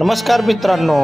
नमस्कार मित्रांनो.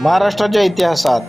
महाराष्ट्राच्या इतिहासात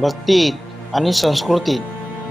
भक्तीत आणि संस्कृतीत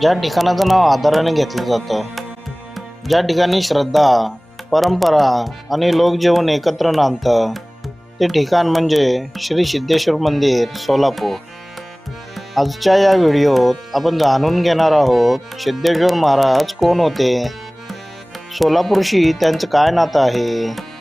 ज्या ठिकाणाचं नाव आदराने घेतलं जातं ज्या ठिकाणी श्रद्धा परंपरा आणि लोकजीवन एकत्र नांदतं ते ठिकाण म्हणजे श्री सिद्धेश्वर मंदिर सोलापूर. आजच्या या व्हिडिओत आपण जाणून घेणार आहोत सिद्धेश्वर महाराज कोण होते? सोलापूरशी त्यांचं काय नातं आहे?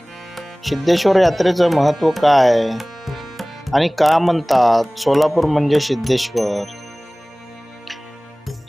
सिद्धेश्वर यात्रेचं महत्त्व काय? आणि का म्हणतात सोलापूर म्हणजे सिद्धेश्वर?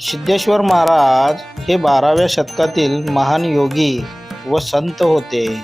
सिद्धेश्वर महाराज हे बाराव्या शतकातील महान योगी व संत होते.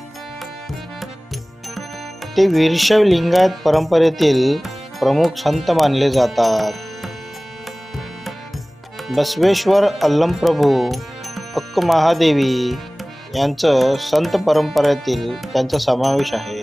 ते वीरशैव लिंगायत परंपरेतील प्रमुख संत मानले जातात. बसवेश्वर अल्लमप्रभू अक्क महादेवी यांचं संत परंपरेतील त्यांचा समावेश आहे.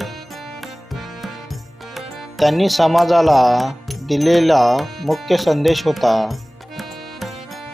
त्यांनी समाजाला दिलेला मुख्य संदेश होता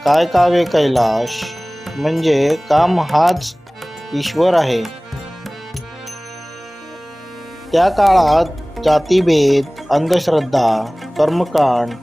काय कावे कैलाश? म्हणजे काम हाच ईश्वर आहे. त्या काळात जातीभेद अंधश्रद्धा कर्मकांड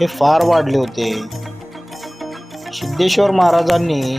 हे फार वाढले होते. सिद्धेश्वर महाराजांनी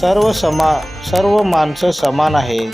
सर्व समा सर्व माणसं समान आहेत.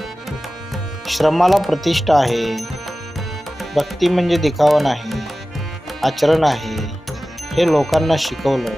श्रमाला प्रतिष्ठा आहे. भक्ती म्हणजे दिखावा नाही. आचरण आहे. हे लोकांना शिकवलं.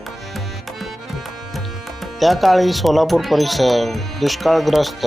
त्या काळी सोलापूर परिसर दुष्काळग्रस्त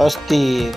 अस्थिर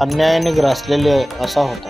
अन्यायाने ग्रासलेले असा होता.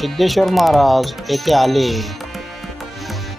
सिद्धेश्वर महाराज येथे आले.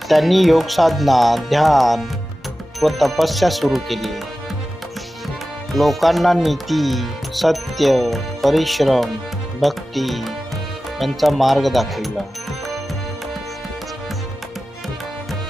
त्यांनी योगसाधना ध्यान व तपस्या सुरू केली. लोकांना नीती सत्य परिश्रम भक्ती यांचा मार्ग दाखविला.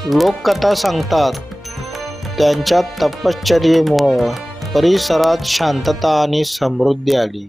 लोककथा सांगतात त्यांच्या तपश्चर्येमुळं परिसरात शांतता आणि समृद्धी आली.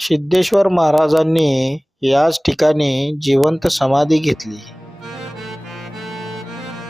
सिद्धेश्वर महाराजांनी याच ठिकाणी जिवंत समाधी घेतली.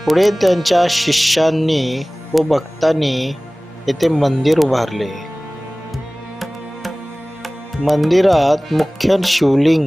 पुढे त्यांच्या शिष्यांनी व भक्तांनी येथे मंदिर उभारले. मंदिरात मुख्य शिवलिंग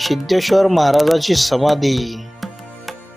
सिद्धेश्वर महाराजाची समाधी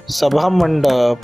सभा मंडप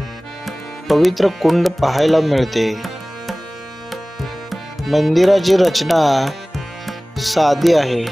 पवित्र कुंड पाहायला मिळते. मंदिराची रचना साधी आहे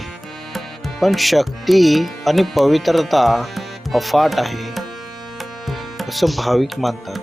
पण शक्ती आणि पवित्रता अफाट आहे. असं भाविक मानतात.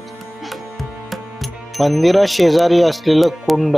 मंदिरा शेजारी असलेलं कुंड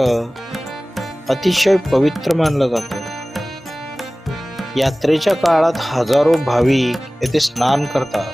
अतिशय पवित्र मानलं जातं. यात्रेच्या काळात हजारो भाविक येथे स्नान करतात.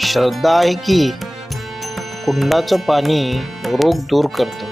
श्रद्धा आहे की कुंडाचं पाणी रोग दूर करत.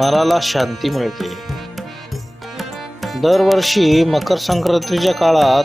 मनाला शांती मिळते. दरवर्षी मकर संक्रांतीच्या काळात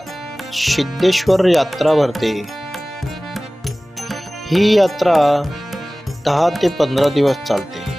सिद्धेश्वर यात्रा भरते. ही यात्रा दहा ते पंधरा दिवस चालते.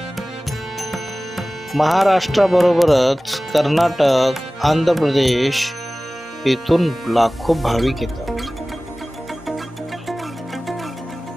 महाराष्ट्राबरोबरच कर्नाटक आंध्र प्रदेश येथून लाखो भाविक येतात.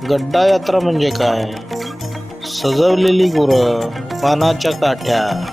गड्डा यात्रा म्हणजे काय? सजवलेली गुरं पानाच्या काठ्या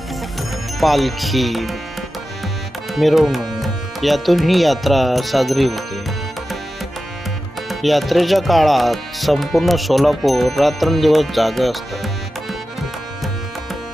पालखी मिरवणूक. यातून ही यात्रा साजरी होते. यात्रेच्या काळात संपूर्ण सोलापूर रात्रंदिवस जाग असतं.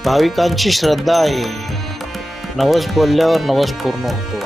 भाविकांची श्रद्धा आहे. नवस बोलल्यावर नवस पूर्ण होतो.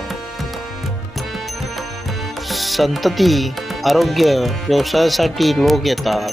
संतती आरोग्य व्यवसायासाठी लोक येतात.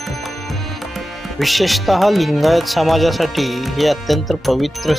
विशेषतः लिंगायत समाजासाठी हे अत्यंत पवित्र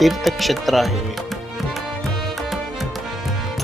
तीर्थक्षेत्र आहे.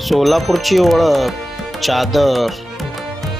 सोलापूरची ओळख चादर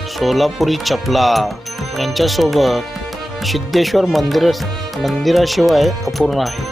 सोलापुरी चपला यांच्यासोबत सिद्धेश्वर मंदिर मंदिराशिवाय अपूर्ण आहे.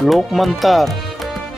लोक म्हणतात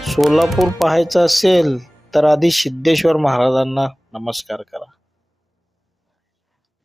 सोलापूर पाहायचं असेल तर आधी सिद्धेश्वर महाराजांना नमस्कार करा.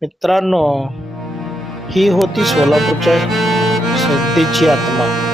मित्रांनो ही होती सोलापूरच्या श्रद्धेची आत्मा.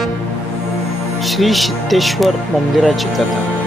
श्री सिद्धेश्वर मंदिराची कथा.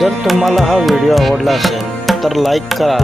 जर तुम्हाला हा व्हिडिओ आवडला असेल तर लाईक करा.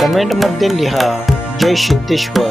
कमेंटमध्ये लिहा जय सिद्धेश्वर.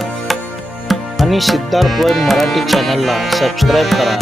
आणि सिद्धार्थ वय मराठी चॅनलला सबस्क्राईब करा.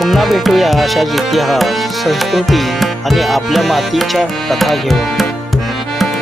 पुन्हा भेटूया अशाच इतिहास संस्कृती आणि आपल्या मातीच्या कथा घेऊन.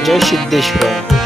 जय सिद्धेश्वर.